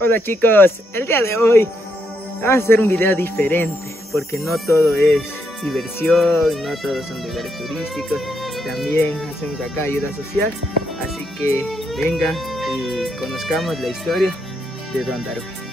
Hola chicos, el día de hoy vamos a hacer un video diferente porque no todo es diversión, no todos son lugares turísticos, también hacemos acá ayuda social, así que vengan y conozcamos la historia de Don Darwin.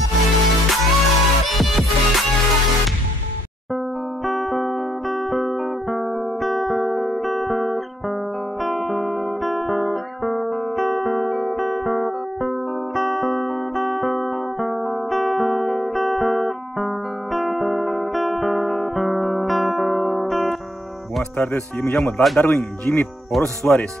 Tardes. Yo me llamo Darwin Jimmy Poroso Suárez.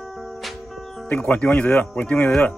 Tengo 41 años de edad. 41 años de edad.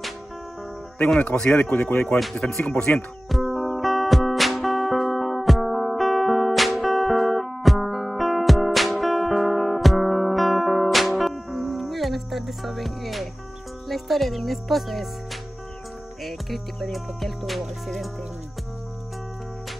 Tengo una capacidad de, de, de 45%. Muy buenas tardes, joven. Eh, la historia de mi esposo es eh, crítico, porque él tuvo accidente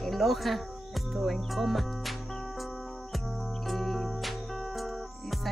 en, en Loja, estuvo en coma.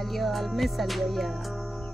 Salió al mes, salió ya,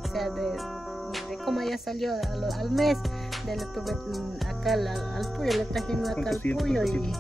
o sea, de, de cómo ya salió al, al mes, de le tuve acá al, al puyo, le trajimos acá al puyo y...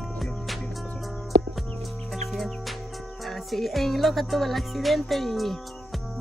Así, en Loja tuvo el accidente y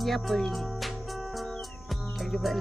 ya pues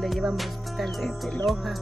le, llevamos al hospital de, de Loja.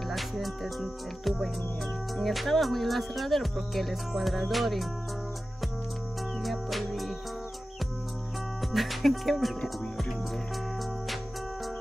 El accidente él tuvo en el, en el trabajo, en el aserradero, porque él es cuadrador y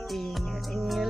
y,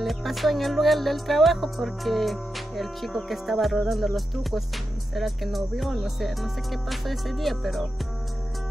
le pasó en el lugar del trabajo porque el chico que estaba rodando los trucos, será que no vio, no sé, no sé qué pasó ese día, pero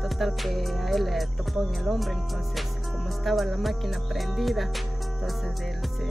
total que a él le topó en el hombro, entonces como estaba la máquina prendida, entonces él se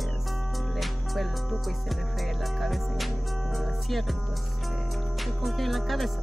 le empujó el truco y se le fue la cabeza en, la sierra, entonces se cogió en la cabeza.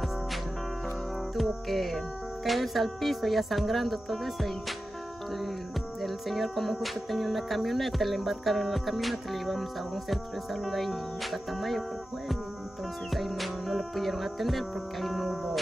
Entonces él tuvo que caerse al piso, ya sangrando todo eso. Y el, señor, como justo tenía una camioneta, le embarcaron en la camioneta, le llevamos a un centro de salud ahí en Catamayo, fue. Entonces ahí no, le pudieron atender porque ahí no hubo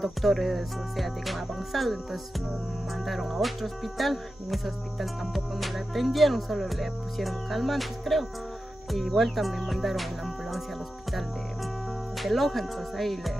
doctores, o sea, digo, avanzados. Entonces mandaron a otro hospital. En ese hospital tampoco no le atendieron, solo le pusieron calmantes, creo. Y vuelta me mandaron en la ambulancia al hospital de, de Loja, entonces ahí le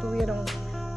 tuvieron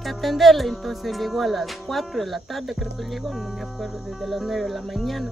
atenderla. Entonces llegó a las 4 de la tarde, creo que llegó, no me acuerdo, desde las 9 de la mañana.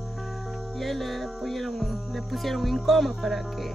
Y ahí le pusieron, le pusieron en coma para que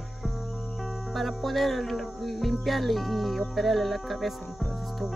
para poder limpiarle y operarle la cabeza. Entonces estuvo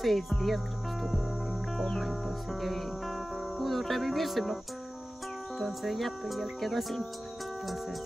seis días, creo que estuvo en coma, entonces ya pudo revivirse, ¿no? Entonces ya, pues ya quedó así. Entonces,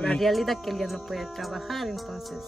la realidad que él ya no puede trabajar, entonces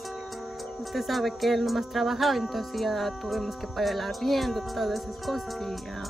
usted sabe que él nomás trabajaba, entonces ya tuvimos que pagar el arriendo, todas esas cosas y ya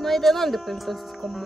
no hay de dónde, pues entonces como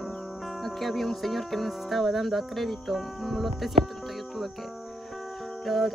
aquí había un señor que nos estaba dando a crédito un lotecito, entonces yo tuve que,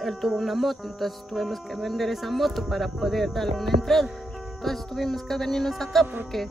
él tuvo una moto, entonces tuvimos que vender esa moto para poder darle una entrada. Entonces tuvimos que venirnos acá porque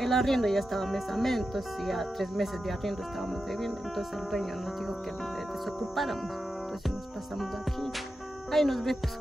el arriendo ya estaba mes a mes, entonces ya tres meses de arriendo estábamos debiendo, entonces el dueño nos dijo que nos desocupáramos, entonces nos pasamos aquí ahí nos ve pues,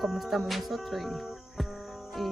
como estamos nosotros y,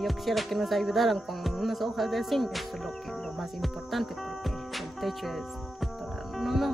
yo quisiera que nos ayudaran con unas hojas de zinc, eso es lo, que, lo más importante porque el techo es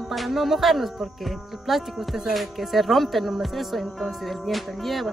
para no, mojarnos porque el plástico usted sabe que se rompe nomás eso, entonces el viento lleva.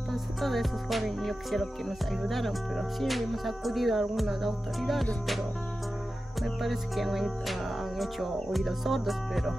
Entonces todo eso es joven yo quisiera que nos ayudaran, pero sí hemos acudido a algunas autoridades, pero me parece que han, han hecho oídos sordos, pero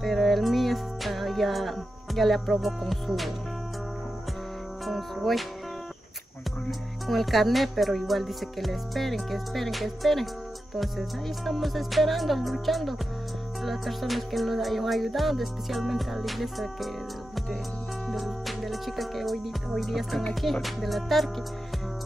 pero el mío está, ya, ya le aprobó con su con su con el carnet, pero igual dice que le esperen, que esperen, que esperen. Entonces ahí estamos esperando, luchando a las personas que nos hayan ayudado, especialmente a la iglesia que, de, la chica que hoy, hoy día están aquí, de la Tarqui.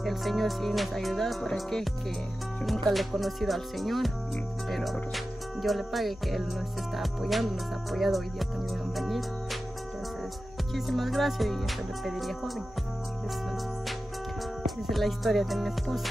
El Señor sí nos ha ayudado por aquí, que nunca le he conocido al Señor, pero yo le pague que él nos está apoyando, nos ha apoyado hoy día también han venido. Entonces, muchísimas gracias y eso le pediría joven. esa es la historia de mi esposo.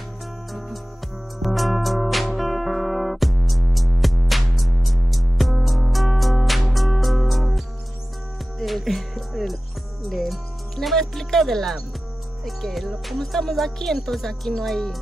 le, voy a explicar de la de que como estamos aquí, entonces aquí no hay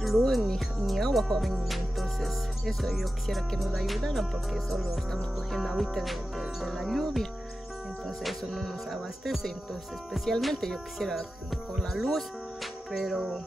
luz ni, ni agua joven, entonces eso yo quisiera que nos ayudaran porque solo estamos cogiendo agüita de, de, la lluvia, entonces eso no nos abastece, entonces especialmente yo quisiera con la luz, pero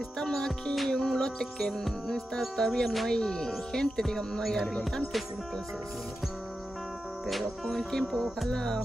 estamos aquí en un lote que no está todavía no hay gente, digamos, no hay habitantes, entonces pero con el tiempo ojalá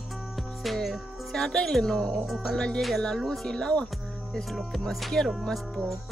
se, se arreglen o ojalá llegue la luz y el agua. Es lo que más quiero, más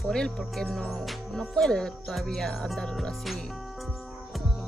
por, él, porque no, no puede todavía andar así.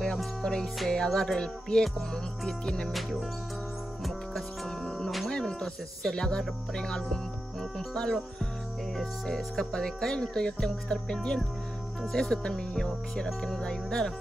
Veamos, por ahí se agarra el pie, como un pie tiene medio, como que casi no mueve, entonces se le agarra por ahí algún, algún palo, eh, se escapa de caer, entonces yo tengo que estar pendiente. Entonces eso también yo quisiera que nos ayudara.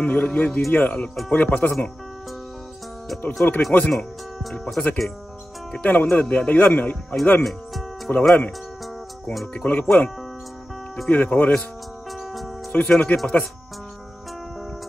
Bueno, yo, yo diría al, al pueblo Pastaza, no. A todos todo los que me conocen, no. El Pastaza que, que tengan la bondad de, de ayudarme, ayudarme, colaborarme con lo que, con lo que puedan. Les pido de favor eso. Soy ciudadano aquí de Pastaza.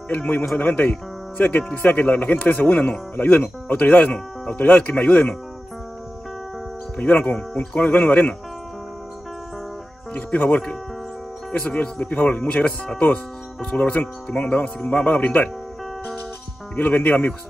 Él muy, muy gente ahí. Sea que, sea que la, la, gente se una, no. La ayuda, no. Autoridades, no. Autoridades que me ayuden, no. Que me ayudaran con, con, con el grano de arena. Y favor que. Eso que les pido favor. Muchas gracias a todos por su colaboración que van, van, van a brindar. Que Dios los bendiga, amigos.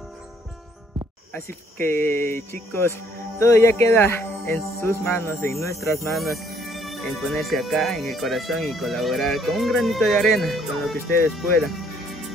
Así que, chicos, todo ya queda en sus manos, en nuestras manos, en ponerse acá en el corazón y colaborar con un granito de arena, con lo que ustedes puedan.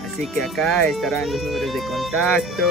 Así que acá estarán los números de contacto,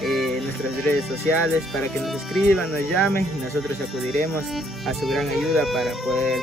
eh, nuestras redes sociales para que nos escriban, nos llamen y nosotros acudiremos a su gran ayuda para poder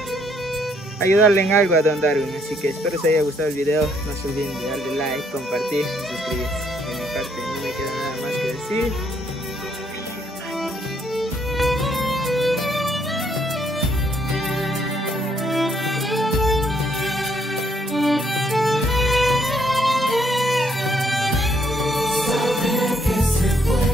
ayudarle en algo a Don Darwin. Así que espero les haya gustado el video. No se olviden de darle like, compartir y suscribirse. De mi parte no me queda nada más que decir.